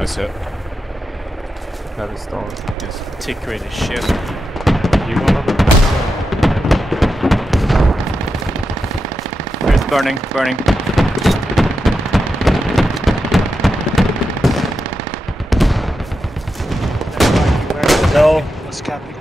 was hit. Heavy stone. He's tickering his shit. You want another? It's burning, burning. No, Was capping the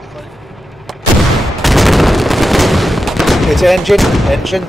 it's engine, engine.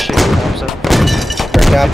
Shit, arms up. They're. I'm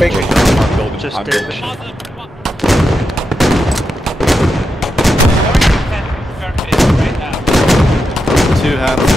building. Just I'm did. building. Two hands.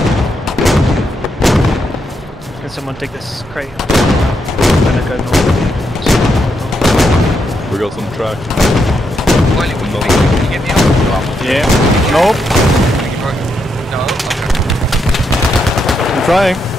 Can someone take this crate? I'm gonna go north. We got some track. Wiley, would you, can you get me out? Yeah. Nope. Thank you for... No? Okay. I'm trying.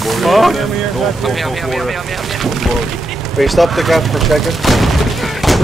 Fucking warrior. Oh. Go, go, I'm here, I'm here, I'm here, I'm here, I'm here. We stop the gap for a second.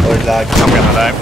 Or lag. I'm gonna die.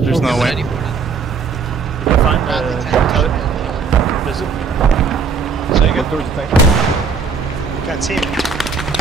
There's no way. Ready for it. Find the tote. Visit. Can't see it.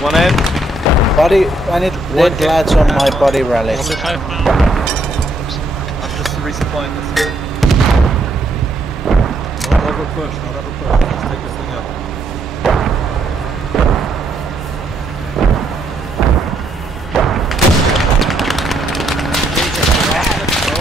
One head. Body, I need red lads on my body rally. I'm just resupplying this. Don't over push, don't over push.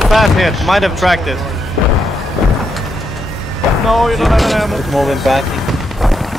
Fat hit. Might have tracked it. No, you don't have an ammo. It's moving back.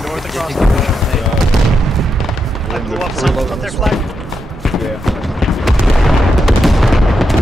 North across the I blew up something on their flag. Yeah.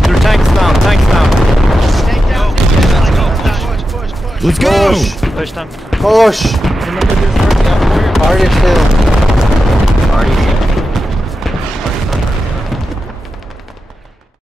Their tank's down. Tank's down. Take down. Push, push, push. Let's go! Push push them. Push! Remember this, yeah, warrior